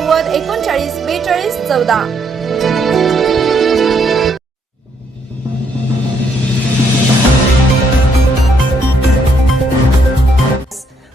नव्वद एकोणचाळीस बेचाळीस चौदा.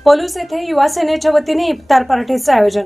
पलूस येथे युवा सेनेच्या वतीने इफ्तार पार्टीचे आयोजन.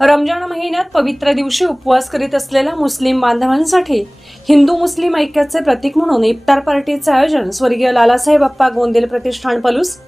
रमजान महिन्यात पवित्र दिवशी उपवास करीत असलेल्या मुस्लिम बांधवांसाठी हिंदू मुस्लिम ऐक्याचे प्रतीक म्हणून इफ्तार पार्टीचे आयोजन स्वर्गीय लालासाहेब अप्पा गोंदेल प्रतिष्ठान पलूस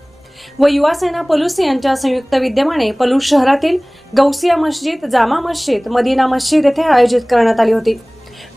व युवा सेना पलूस यांच्या संयुक्त विद्यमाने पलूस शहरातील गौसिया मस्जिद जामा मस्जिद मदिना मस्जिद येथे आयोजित करण्यात आली होती.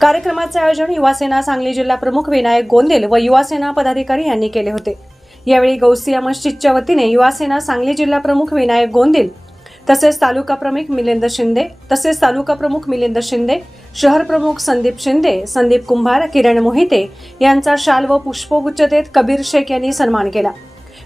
कार्यक्रमाचे आयोजन युवा सेना सांगली जिल्हा प्रमुख विनायक गोंदेल व युवा सेना पदाधिकारी यांनी केले होते. यावेळी गौसिया मस्जिदच्या वतीने युवा सेना सांगली जिल्हा प्रमुख विनायक गोंदेल तसेच तालुका प्रमुख मिलिंद शिंदे तसेच तालुका प्रमुख मिलिंद शिंदे शहर प्रमुख संदीप शिंदे संदीप कुंभार किरण मोहिते यांचा शाल व पुष्पगुच्छ देत कबीर शेख यांनी सन्मान केला.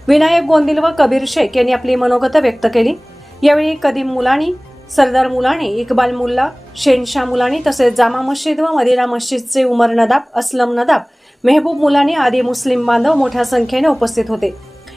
विनायक गोंदिल व कबीर शेख यांनी आपली मनोगत व्यक्त केली. यावेळी कदीम मुलानी सरदार मुलानी इकबाल मुल्ला शेनशाह मुलानी तसेच जामा मस्जिद व मदिना मस्जिदचे उमर नदाब असलम नदाब मेहबूब मुलानी आदी मुस्लिम बांधव मोठ्या संख्येने उपस्थित होते.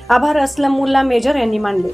आभार असलम मुल्ला मेजर यांनी मानले.